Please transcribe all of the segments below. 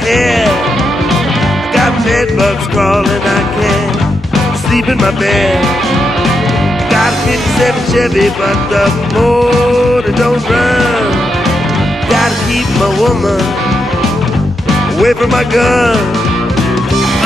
head. I got bed bugs crawling, I can't sleep in my bed. Got a 57 Chevy, but the motor don't run. Gotta keep my woman away from my gun.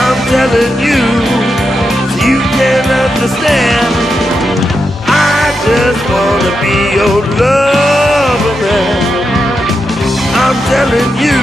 I'm telling you, so you can understand. I just wanna be your lover, man. I'm telling you,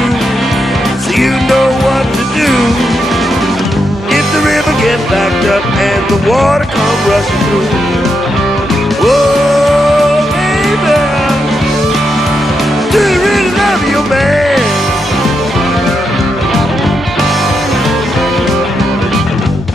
so you know what to do. If the river gets backed up and the water come rushing through, oh baby, do you really love your man?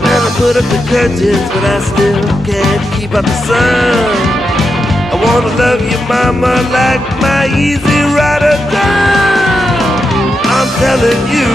And I put up the curtains, but I still can't keep out the sun. I wanna love you, mama, like my easy rider does. I'm telling you,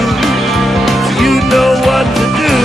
so you know what to do.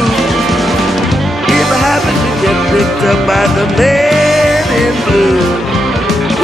If I happen to get picked up by the man in blue,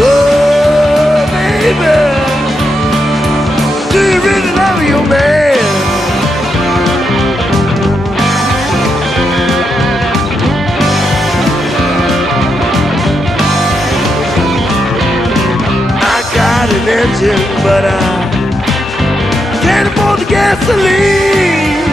oh baby, do you really love your man? I got an engine, but I gasoline.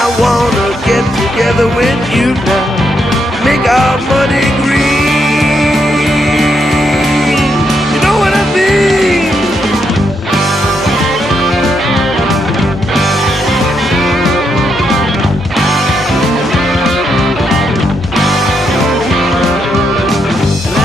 I wanna get together with you now, make our money green. You know what I mean?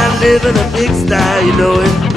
I live in a pigsty, you know it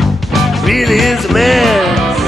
really is a mess.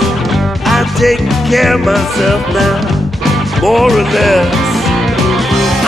I'm taking care of myself now, more or less.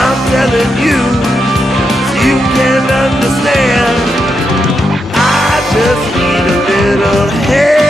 I'm telling you, you can understand. I just need a little helping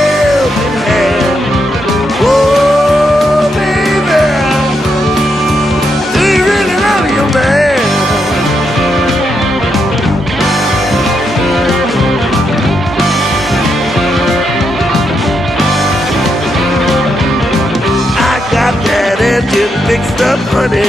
Fixed up, honey.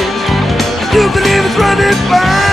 Do believe it's running fine.